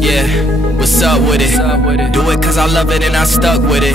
Yeah, what's up with it? Do it cause I love it and I stuck with it.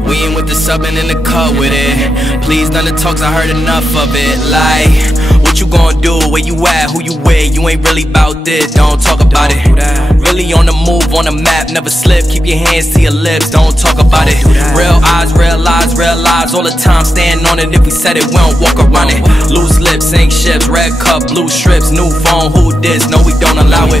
We ain't with the subbing in the cut with it. Please, none of the talks, I heard enough of it. Like, what you gonna do? Where you at? Who you with? You ain't really about this, don't talk about it. Really on the move, on the map, never slip. Keep your hands to your lips, don't talk about it. Real eyes, real lies, real lives, all the time. Stand on it. If we said it, we don't walk around it. Loose lips, sink ships, red cup, blue strips, new phone. Who this? No, we don't allow it.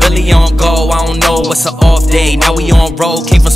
Really on go, I don't know what's an off day. Now we on road, came from.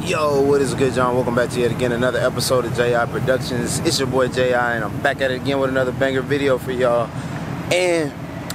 Yo, what is good, John? Welcome back to yet again another episode of JI Productions. It's your boy JI, and I'm back at it again with another banger video for y'all. And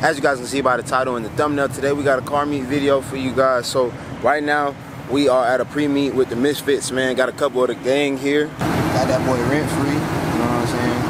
as you guys can see by the title and the thumbnail, today we got a car meet video for you guys. So right now we are at a pre-meet with the Misfits, man. Got a couple of the gang here. Got that boy rent free. You know what I'm saying?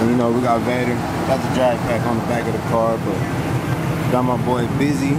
And, you know we got Vader. Got the drag pack on the back of the car, but got my boy Busy.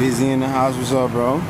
Busy in the house. What's up, bro?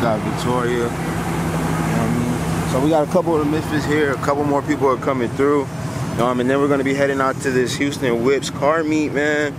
Got Victoria. You know what I mean? So we got a couple of the Misfits here. A couple more people are coming through. Um, and then we're gonna be heading out to this Houston Whips car meet, man.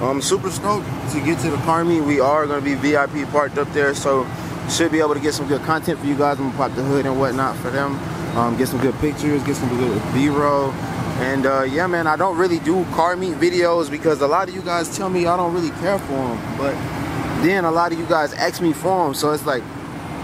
I'm super stoked to get to the car meet. We are gonna be VIP parked up there, so should be able to get some good content for you guys. I'm gonna pop the hood and whatnot for them. Um, get some good pictures, get some good B-roll. And uh, yeah, man, I don't really do car meet videos because a lot of you guys tell me I don't really care for them. But then a lot of you guys ask me for them, so it's like,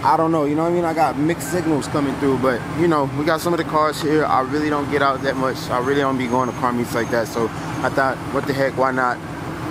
I don't know, you know what I mean? I got mixed signals coming through, but you know, we got some of the cars here. I really don't get out that much. I really don't be going to car meets like that. So I thought, what the heck, why not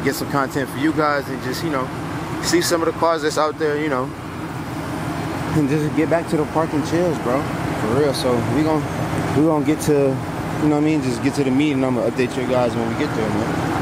get some content for you guys and just, you know, see some of the cars that's out there, you know, and just get back to the parking chills, bro. For real. So we gonna we gonna get to, you know what I mean? Just get to the meeting. And I'm gonna update you guys when we get there, man.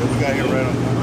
We got here right on time.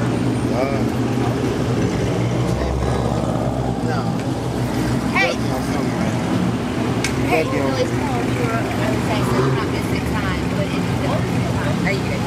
Hey, you. well, it's called I would say, so you're not missing time, but it's still time. Are you good?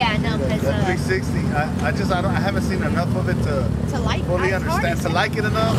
Yeah, no, uh, 360, I, I just I don't I haven't seen enough of it to to like, fully understand to like it enough.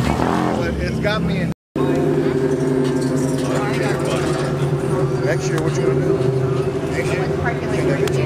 But it's got me in. Next year, what you gonna do? Next year?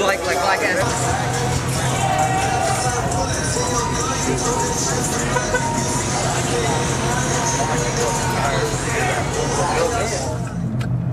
Like, like, black.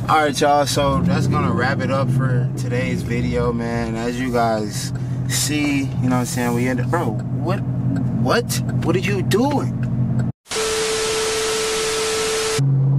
All right, y'all. So that's gonna wrap it up for today's video, man. As you guys see, you know what I'm saying. We ended, bro. What? What? What are you doing?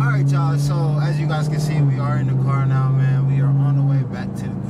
All right, y'all. So as you guys can see, we are in the car now, man. We are on the way back to. The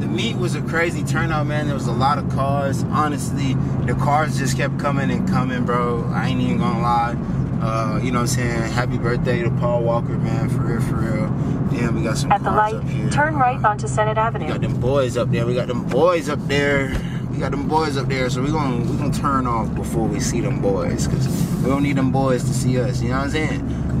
meet was a crazy turnout, man. There was a lot of cars. Honestly, the cars just kept coming and coming, bro. I ain't even gonna lie. Uh, you know what I'm saying? Happy birthday to Paul Walker, man. For real, for real. Damn, we got some At the light, turn right onto Senate Avenue. We got them boys up there. We got them boys up there. We got them boys up there. So we're gonna we gonna turn off before we see them boys, cause we don't need them boys to see us. You know what I'm saying?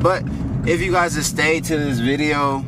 But if you guys have stayed to this video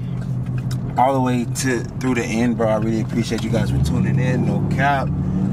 all the way to through the end, bro, I really appreciate you guys for tuning in. No cap.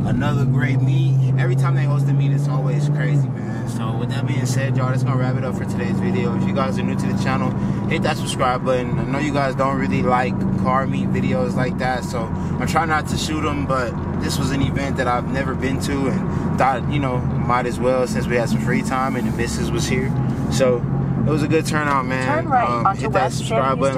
Another great meet. Every time they host a meet, it's always crazy, man. So with that being said, y'all, that's gonna wrap it up for today's video. If you guys are new to the channel, hit that subscribe button. I know you guys don't really like car meet videos like that, so I try not to shoot them. But this was an event that I've never been to, and thought you know might as well since we had some free time and the missus was here. So it was a good turnout, man. Turn right um, onto hit that West subscribe button,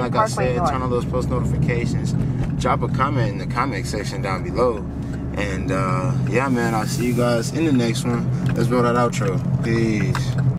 like I said. North. Turn on those post notifications. Drop a comment in the comment section down below. And uh, yeah, man, I'll see you guys in the next one. Let's roll that outro. Peace.